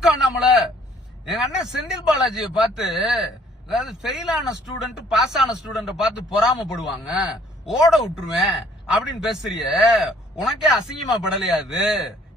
வணக்கம் நம்மள எங்க அண்ணன் செந்தில் பாலாஜியை பார்த்து அதாவது ஃபெயில் ஆன ஸ்டூடெண்ட் பாஸ் ஆன ஸ்டூடெண்ட பார்த்து பொறாமப்படுவாங்க. ஓட விட்டுருவேன் அப்படின்னு பேசுறிய. உனக்கே அசிங்கமா படலையாது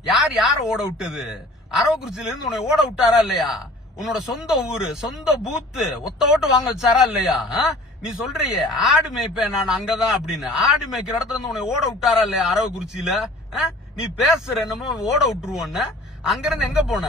யார் யார ஓட விட்டது? அரவக்குறிச்சியில இருந்து உன்னை ஓட விட்டாரா இல்லையா? உன்னோட சொந்த ஊரு சொந்த பூத்து ஒத்த ஓட்டு வாங்க வச்சாரா இல்லையா? ஆ? நீ சொல்றியே ஆடு மேய்ப்பேன் நான் அங்கதான் அப்படின்னு. ஆடு மேய்க்கிற இடத்துல இருந்து உன்னை ஓட விட்டாரா இல்லையா அரவக்குறிச்சியில ஆ? நீ பேசுற என்னமோ ஓட விட்டுருவோன்னு. அங்க இருந்து எங்க போன?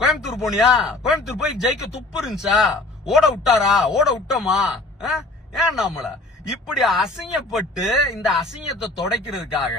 கோயம்புத்தூர் போனியா? கோயம்புத்தூர் போய் ஜெயிக்க துப்பு இருந்துச்சா? ஓட விட்டாரா? ஓட விட்டோமா? ஆ? ஏன் நம்மள? இப்படி அசிங்கப்பட்டு இந்த அசிங்கத்தை தொடைக்கிறதுக்காக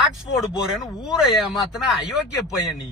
ஆக்ஸ்போர்டு போறேன்னு ஊரை ஏமாத்தின அயோக்கிய பையன் நீ.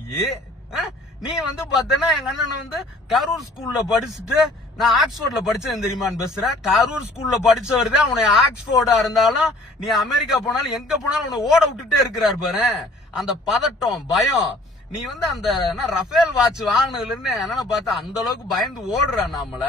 ஆ? நீ வந்து பார்த்தனா எங்க அண்ணன் வந்து கரூர் ஸ்கூல்ல படிச்சுட்டு நான் ஆக்ஸ்போர்ட்ல படிச்சேன் தெரியுமான்னு பேசுற? கரூர் ஸ்கூல்ல படிச்சவர் தான் உன்னை ஆக்ஸ்போர்டா இருந்தாலும் நீ அமெரிக்கா போனாலும் எங்க போனாலும் உன்னை ஓட விட்டுட்டே இருக்கிறார் பாரு. அந்த பதட்டம் பயம் நீ வந்து அந்த என்ன ரஃபேல் வாட்ச் வாங்கினதுல இருந்து என்னன்னு பார்த்தா அந்த அளவுக்கு பயந்து ஓடுற நாமல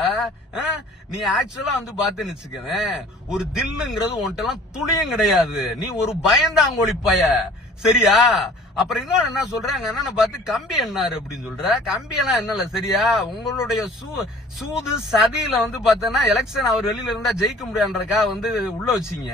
ஆ? நீ ஆக்சுவலா வந்து பார்த்து வச்சுக்கவேன் ஒரு தில்லுங்கிறது உன்கிட்ட எல்லாம் துளியும் கிடையாது. நீ ஒரு பயந்தாங்கோலி பய. சரியா? அப்புறம் இன்னொன்னு என்ன சொல்றாங்க என்னன்னு பார்த்து கம்பி என்னாரு அப்படின்னு சொல்ற? கம்பி எல்லாம் என்னல சரியா? உங்களுடைய சூ சூது சதியில வந்து பார்த்தோன்னா எலெக்ஷன் அவர் வெளியில இருந்தா ஜெயிக்க முடியாதுன்றக்கா வந்து உள்ள வச்சிங்க.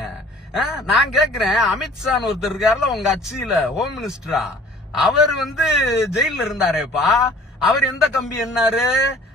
ஆ? நான் கேக்குறேன் அமித்ஷான்னு ஒருத்தர் இருக்காருல உங்க கட்சியில ஹோம் மினிஸ்டரா அவர் வந்து ஜெயில இருந்தாரேப்பா. அவர் எந்த கம்பி என்னாரு?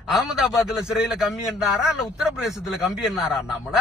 அகமதாபாத்ல சிறையில கம்பி எண்ணாரா இல்ல உத்தரப்பிரதேசத்துல கம்பி எண்ணாரா நம்மள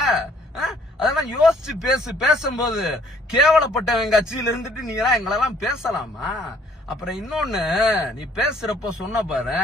ஆ? அதெல்லாம் யோசிச்சு பேசு பேசும்போது கேவலப்பட்டவன் கட்சியில இருந்துட்டு நீ எல்லாம் எங்களெல்லாம் பேசலாமா? அப்புறம் இன்னொன்னு நீ பேசுறப்ப சொன்ன பாரு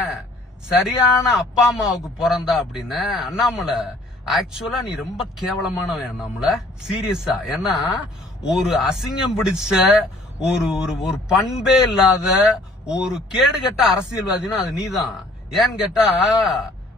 சரியான அப்பா அம்மாவுக்கு பிறந்தா அப்படின்னு அண்ணாமலை ஆக்சுவலா நீ ரொம்ப கேவலமானவன் நம்மள. சீரியஸா ஏன்னா ஒரு அசிங்கம் பிடிச்ச ஒரு ஒரு ஒரு பண்பே இல்லாத ஒரு கேடுகெட்ட அரசியல்வாதினா அது நீதான். ஏன்னு கேட்டா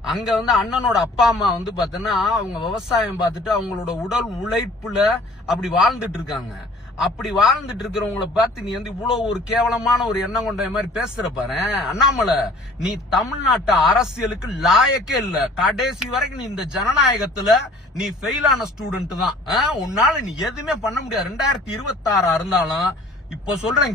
அங்க வந்து அண்ணனோட அப்பா அம்மா வந்து பாத்தீங்கன்னா அவங்க விவசாயம் பார்த்துட்டு அவங்களோட உடல் உழைப்புல அப்படி வாழ்ந்துட்டு இருக்காங்க. அப்படி வாழ்ந்துட்டு இருக்கிறவங்கள பார்த்து நீ வந்து இவ்வளவு ஒரு கேவலமான ஒரு எண்ணம் கொண்ட மாதிரி பேசுற பாரு. அண்ணாமலை நீ தமிழ்நாட்டு அரசியலுக்கு லாயக்கே இல்ல. கடைசி வரைக்கும் நீ இந்த ஜனநாயகத்துல நீ ஃபெயில் ஆன ஸ்டூடெண்ட் தான். ஆ? உன்னால நீ எதுவுமே பண்ண முடியாது. ரெண்டாயிரத்தி இருபத்தி ஆறா இருந்தாலும் இப்ப சொல்றேன்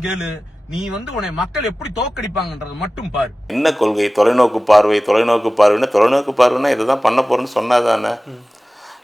கேளு நீ வந்து உன்னை மக்கள் எப்படி தோக்கடிப்பாங்கன்றது மட்டும் பாரு. என்ன கொள்கை? தொலைநோக்கு பார்வை தொலைநோக்கு பார்வைன்னா தொலைநோக்கு பார்வைன்னா இதை தான் பண்ண போறேன்னு சொன்னாதானே?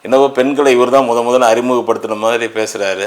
என்னவோ பெண்களை இவர் தான் முத முதல்ல அறிமுகப்படுத்தின மாதிரி பேசுறாரு.